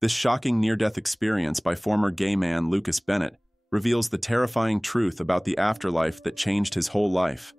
This shocking near-death experience by former gay man Lucas Bennett reveals the terrifying truth about the afterlife that changed his whole life.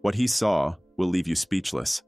What he saw will leave you speechless.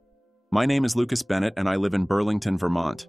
My name is Lucas Bennett and I live in Burlington, Vermont.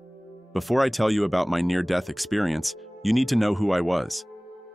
Before I tell you about my near-death experience, you need to know who I was.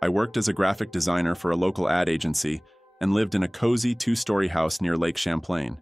I worked as a graphic designer for a local ad agency and lived in a cozy two-story house near Lake Champlain.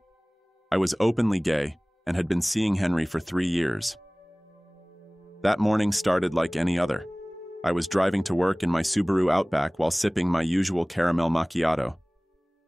I was openly gay and had been seeing Henry for three years. That morning started like any other. I was driving to work in my Subaru Outback while sipping my usual caramel macchiato.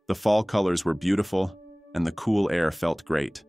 The fall colors were beautiful, and the cool air felt great.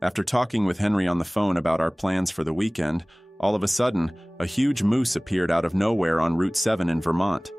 After talking with Henry on the phone about our plans for the weekend, all of a sudden, a huge moose appeared out of nowhere on Route 7 in Vermont.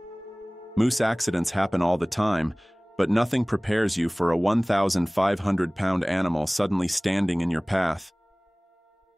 Moose accidents happen all the time, but nothing prepares you for a 1,500 pound animal suddenly standing in your path.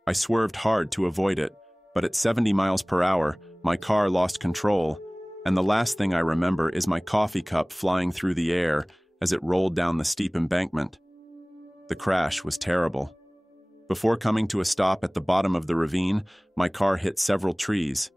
I swerved hard to avoid it, but at 70 miles per hour, my car lost control, and the last thing I remember is my coffee cup flying through the air as it rolled down the steep embankment. The crash was terrible. Before coming to a stop at the bottom of the ravine, my car hit several trees.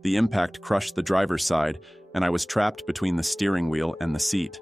The impact crushed the driver's side, and I was trapped between the steering wheel and the seat.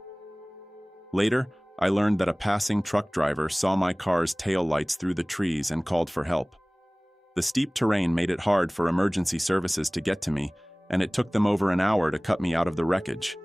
Later, I learned that a passing truck driver saw my car's tail lights through the trees and called for help. The steep terrain made it hard for emergency services to get to me, and it took them over an hour to cut me out of the wreckage.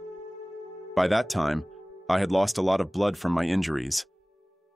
By that time, I had lost a lot of blood from my injuries.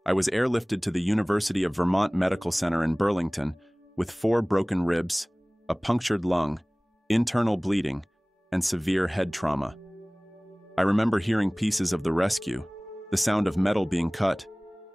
I was airlifted to the University of Vermont Medical Center in Burlington with four broken ribs, a punctured lung, internal bleeding, and severe head trauma. I remember hearing pieces of the rescue, the sound of metal being cut,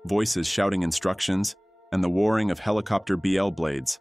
voices shouting instructions, and the whirring of helicopter BL blades.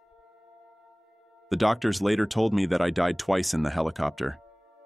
The doctors later told me that I died twice in the helicopter,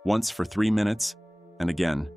once for three minutes, and again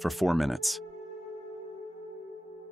for four minutes.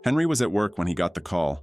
Henry was at work when he got the call.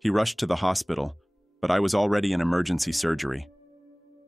He rushed to the hospital, but I was already in emergency surgery.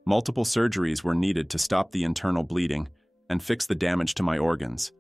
Multiple surgeries were needed to stop the internal bleeding and fix the damage to my organs.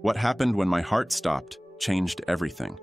What happened when my heart stopped changed everything.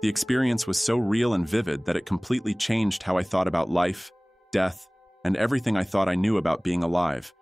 The experience was so real and vivid that it completely changed how I thought about life, death, and everything I thought I knew about being alive.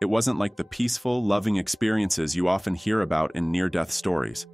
It wasn't like the peaceful, loving experiences you often hear about in near-death stories.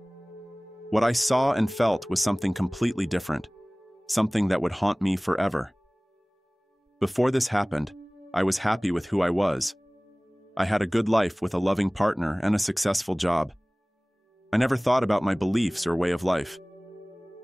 What I saw and felt was something completely different, something that would haunt me forever. Before this happened, I was happy with who I was. I had a good life with a loving partner and a successful job. I never thought about my beliefs or way of life.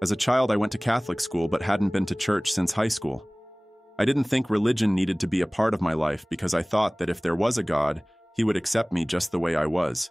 As a child, I went to Catholic school but hadn't been to church since high school. I didn't think religion needed to be a part of my life because I thought that if there was a God, he would accept me just the way I was.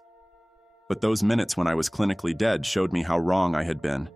But those minutes when I was clinically dead showed me how wrong I had been.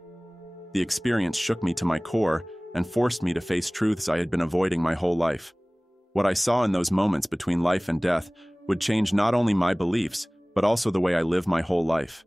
The experience shook me to my core and forced me to face truths I had been avoiding my whole life. What I saw in those moments between life and death would change not only my beliefs, but also the way I live my whole life.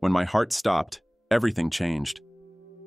When my heart stopped, everything changed.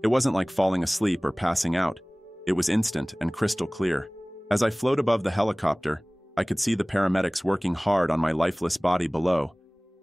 It wasn't like falling asleep or passing out. It was instant and crystal clear. As I float above the helicopter, I could see the paramedics working hard on my lifeless body below,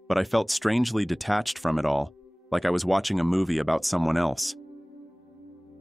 but I felt strangely detached from it all, like I was watching a movie about someone else.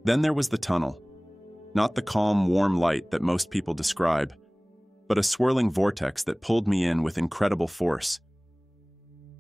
Then there was the tunnel. Not the calm, warm light that most people describe, but a swirling vortex that pulled me in with incredible force.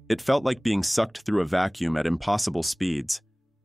It felt like being sucked through a vacuum at impossible speeds,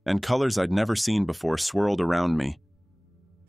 and colors I'd never seen before swirled around me,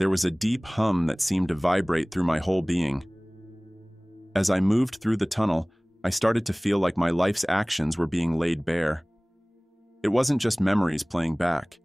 there was a deep hum that seemed to vibrate through my whole being. As I moved through the tunnel, I started to feel like my life's actions were being laid bare. It wasn't just memories playing back.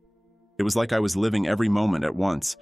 It was like I was living every moment at once,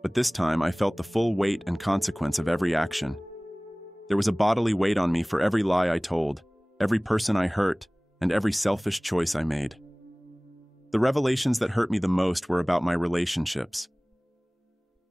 but this time I felt the full weight and consequence of every action. There was a bodily weight on me for every lie I told, every person I hurt, and every selfish choice I made. The revelations that hurt me the most were about my relationships.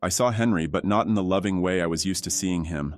I saw Henry, but not in the loving way I was used to seeing him.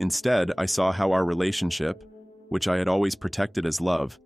Instead, I saw how our relationship, which I had always protected as love,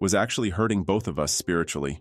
was actually hurting both of us spiritually.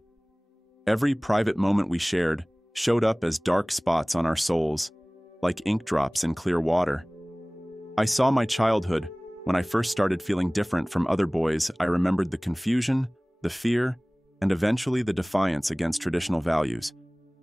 Every private moment we shared showed up as dark spots on our souls, like ink drops in clear water. I saw my childhood. When I first started feeling different from other boys, I remembered the confusion, the fear, and eventually the defiance against traditional values.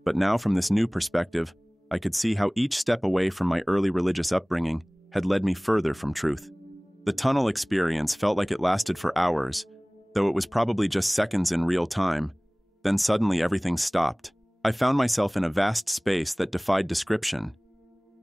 But now, from this new perspective, I could see how each step away from my early religious upbringing had led me further from truth. The tunnel experience felt like it lasted for hours, though it was probably just seconds in real time. Then suddenly everything stopped. I found myself in a vast space that defied description.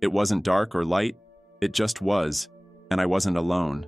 It wasn't dark or light, it just was, and I wasn't alone.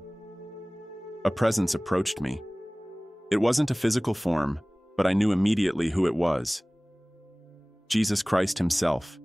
A presence approached me. It wasn't a physical form, but I knew immediately who it was. Jesus Christ himself.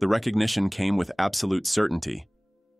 The recognition came with absolute certainty,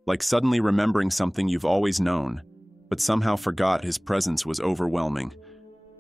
like suddenly remembering something you've always known, but somehow forgot his presence was overwhelming.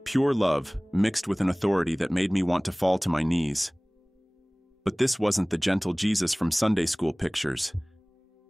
Pure love, mixed with an authority that made me want to fall to my knees. But this wasn't the gentle Jesus from Sunday school pictures.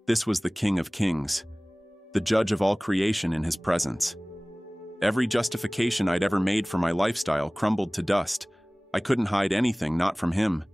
This was the King of Kings, the judge of all creation in his presence. Every justification I'd ever made for my lifestyle crumbled to dust. I couldn't hide anything, not from him,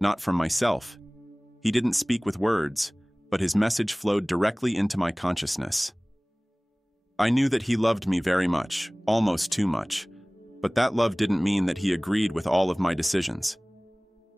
not from myself. He didn't speak with words, but his message flowed directly into my consciousness. I knew that he loved me very much, almost too much, but that love didn't mean that he agreed with all of my decisions.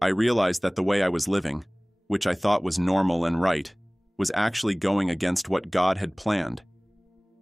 I realized that the way I was living, which I thought was normal and right, was actually going against what God had planned.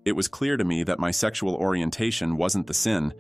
It was clear to me that my sexual orientation wasn't the sin,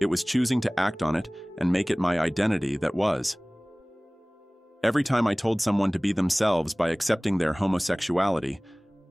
it was choosing to act on it and make it my identity that was. Every time I told someone to be themselves by accepting their homosexuality,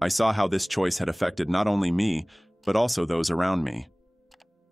I saw how this choice had affected not only me, but also those around me.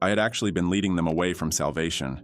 I had actually been leading them away from salvation.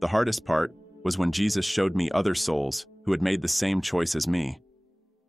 The hardest part was when Jesus showed me other souls who had made the same choice as me.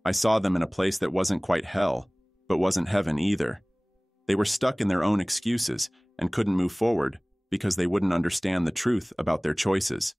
I saw them in a place that wasn't quite hell, but wasn't heaven either. They were stuck in their own excuses and couldn't move forward because they wouldn't understand the truth about their choices.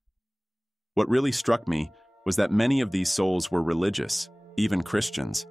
What really struck me was that many of these souls were religious, even Christians,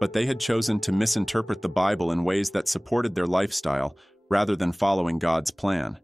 but they had chosen to misinterpret the Bible in ways that supported their lifestyle rather than following God's plan.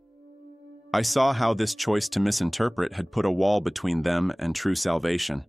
I saw how this choice to misinterpret had put a wall between them and true salvation.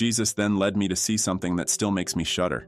Jesus then led me to see something that still makes me shudder.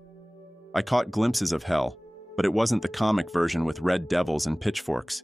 I caught glimpses of hell, but it wasn't the comic version with red devils and pitchforks.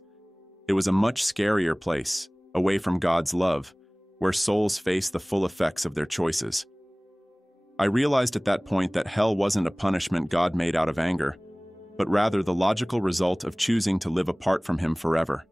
It was a much scarier place, away from God's love, where souls face the full effects of their choices. I realized at that point that hell wasn't a punishment God made out of anger, but rather the logical result of choosing to live apart from Him forever.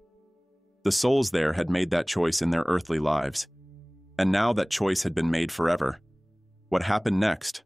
The souls there had made that choice in their earthly lives, and now that choice had been made forever. What happened next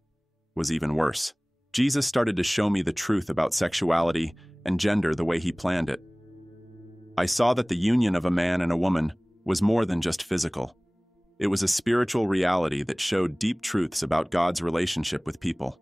was even worse. Jesus started to show me the truth about sexuality and gender the way He planned it. I saw that the union of a man and a woman was more than just physical. It was a spiritual reality that showed deep truths about God's relationship with people.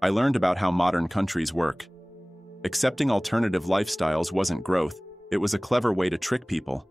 I learned about how modern countries work. Accepting alternative lifestyles wasn't growth, it was a clever way to trick people.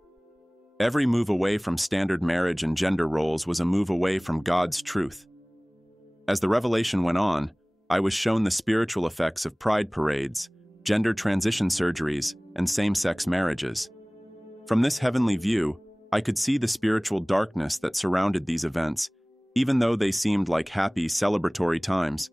Every move away from standard marriage and gender roles was a move away from God's truth. As the revelation went on, I was shown the spiritual effects of pride parades, gender transition surgeries, and same sex marriages. From this heavenly view, I could see the spiritual darkness that surrounded these events, even though they seemed like happy, celebratory times.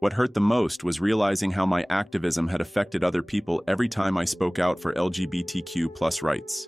What hurt the most was realizing how my activism had affected other people every time I spoke out for LGBTQ plus rights.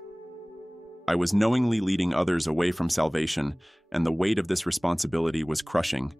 I was knowingly leading others away from salvation, and the weight of this responsibility was crushing.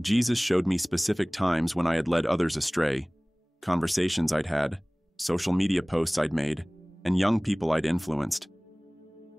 Jesus showed me specific times when I had led others astray, conversations I'd had, social media posts I'd made, and young people I'd influenced.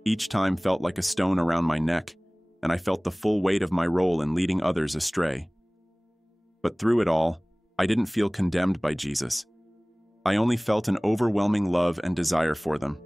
Each time felt like a stone around my neck, and I felt the full weight of my role in leading others astray. But through it all, I didn't feel condemned by Jesus. I only felt an overwhelming love and desire for them.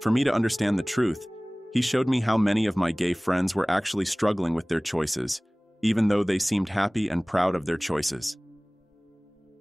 For me to understand the truth, he showed me how many of my gay friends were actually struggling with their choices, even though they seemed happy and proud of their choices.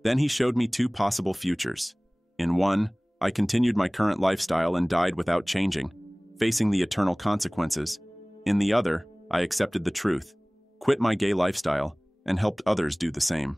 Then he showed me two possible futures. In one, I continued my current lifestyle and died without changing, facing the eternal consequences. In the other, I accepted the truth, quit my gay lifestyle, and helped others do the same.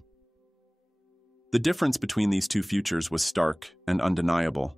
The difference between these two futures was stark and undeniable.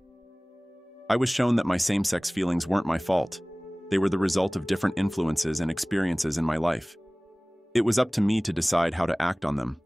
I was shown that my same-sex feelings weren't my fault. They were the result of different influences and experiences in my life. It was up to me to decide how to act on them.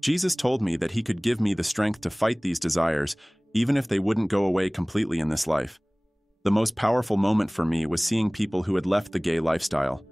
Jesus told me that he could give me the strength to fight these desires even if they wouldn't go away completely in this life. The most powerful moment for me was seeing people who had left the gay lifestyle,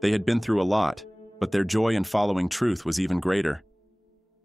They had been through a lot, but their joy in following truth was even greater.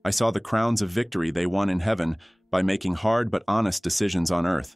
I saw the crowns of victory they won in heaven by making hard but honest decisions on earth.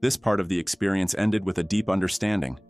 This part of the experience ended with a deep understanding.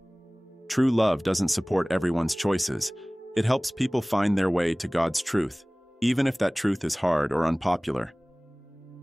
True love doesn't support everyone's choices. It helps people find their way to God's truth, even if that truth is hard or unpopular.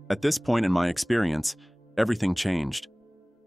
At this point in my experience, everything changed.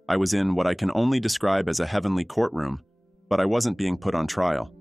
I was in what I can only describe as a heavenly courtroom, but I wasn't being put on trial.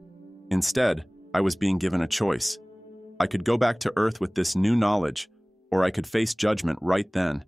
Instead, I was being given a choice. I could go back to Earth with this new knowledge, or I could face judgment right then.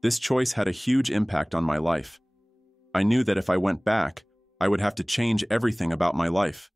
This choice had a huge impact on my life. I knew that if I went back, I would have to change everything about my life.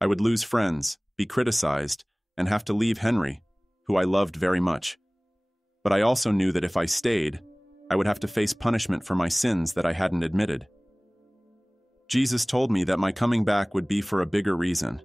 I would lose friends, be criticized, and have to leave Henry, who I loved very much. But I also knew that if I stayed, I would have to face punishment for my sins that I hadn't admitted. Jesus told me that my coming back would be for a bigger reason.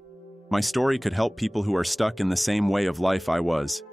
My story could help people who are stuck in the same way of life I was.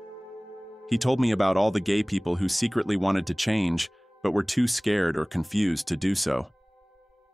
He told me about all the gay people who secretly wanted to change, but were too scared or confused to do so.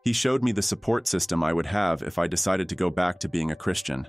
He showed me the support system I would have if I decided to go back to being a Christian.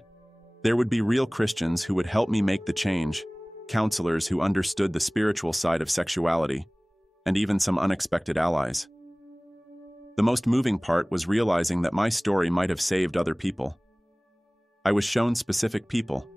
There would be real Christians who would help me make the change, counselors who understood the spiritual side of sexuality, and even some unexpected allies. The most moving part was realizing that my story might have saved other people. I was shown specific people,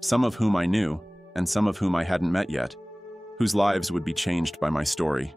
some of whom I knew, and some of whom I hadn't met yet, whose lives would be changed by my story.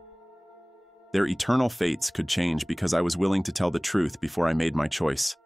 Their eternal fates could change because I was willing to tell the truth before I made my choice.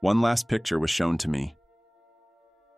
One last picture was shown to me.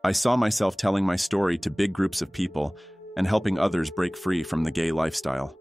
I saw myself telling my story to big groups of people and helping others break free from the gay lifestyle.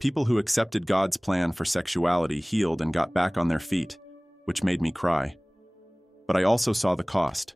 People who accepted God's plan for sexuality healed and got back on their feet, which made me cry. But I also saw the cost.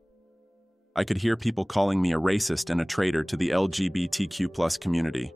I could hear people calling me a racist and a traitor to the LGBTQ community.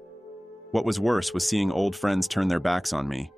What was worse was seeing old friends turn their backs on me.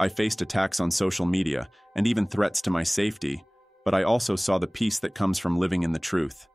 I faced attacks on social media and even threats to my safety, but I also saw the peace that comes from living in the truth.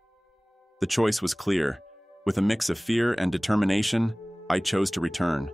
The choice was clear. With a mix of fear and determination, I chose to return.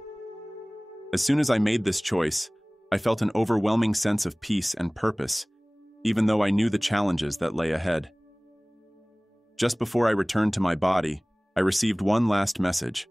As soon as I made this choice, I felt an overwhelming sense of peace and purpose, even though I knew the challenges that lay ahead. Just before I returned to my body, I received one last message.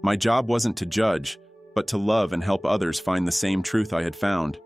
My job wasn't to judge, but to love and help others find the same truth I had found,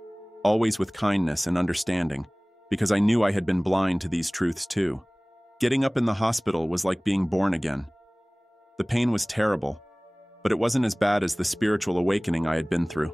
always with kindness and understanding, because I knew I had been blind to these truths too. Getting up in the hospital was like being born again. The pain was terrible, but it wasn't as bad as the spiritual awakening I had been through.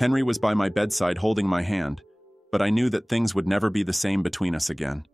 Henry was by my bedside holding my hand, but I knew that things would never be the same between us again.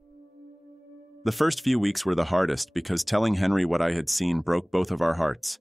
The first few weeks were the hardest because telling Henry what I had seen broke both of our hearts.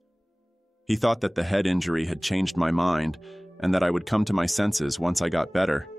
He thought that the head injury had changed my mind and that I would come to my senses once I got better,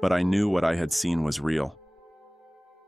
but I knew what I had seen was real.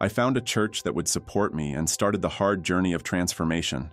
I found a church that would support me and started the hard journey of transformation.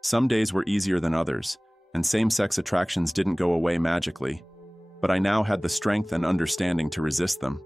Some days were easier than others, and same-sex attractions didn't go away magically, but I now had the strength and understanding to resist them.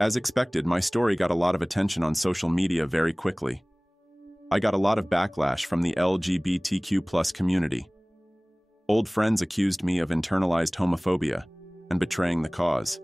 As expected, my story got a lot of attention on social media very quickly. I got a lot of backlash from the LGBTQ community. Old friends accused me of internalized homophobia and betraying the cause.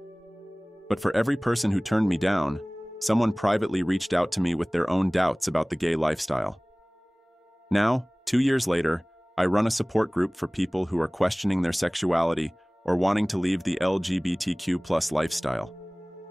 But for every person who turned me down, someone privately reached out to me with their own doubts about the gay lifestyle. Now, two years later, I run a support group for people who are questioning their sexuality or wanting to leave the LGBTQ lifestyle.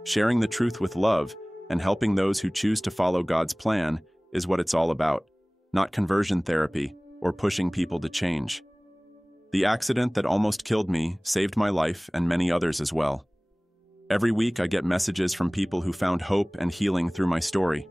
Sharing the truth with love and helping those who choose to follow God's plan is what it's all about, not conversion therapy or pushing people to change. The accident that almost killed me saved my life and many others as well. Every week I get messages from people who found hope and healing through my story.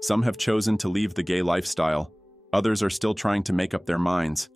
Some have chosen to leave the gay lifestyle, others are still trying to make up their minds,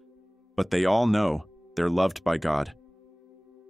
but they all know they're loved by God.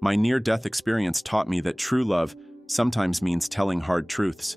My near-death experience taught me that true love sometimes means telling hard truths.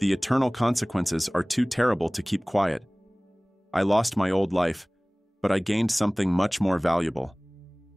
The eternal consequences are too terrible to keep quiet. I lost my old life, but I gained something much more valuable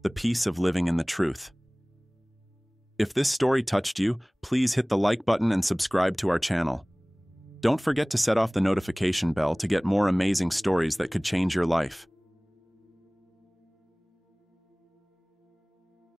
the peace of living in the truth. If this story touched you, please hit the like button and subscribe to our channel. Don't forget to set off the notification bell to get more amazing stories that could change your life.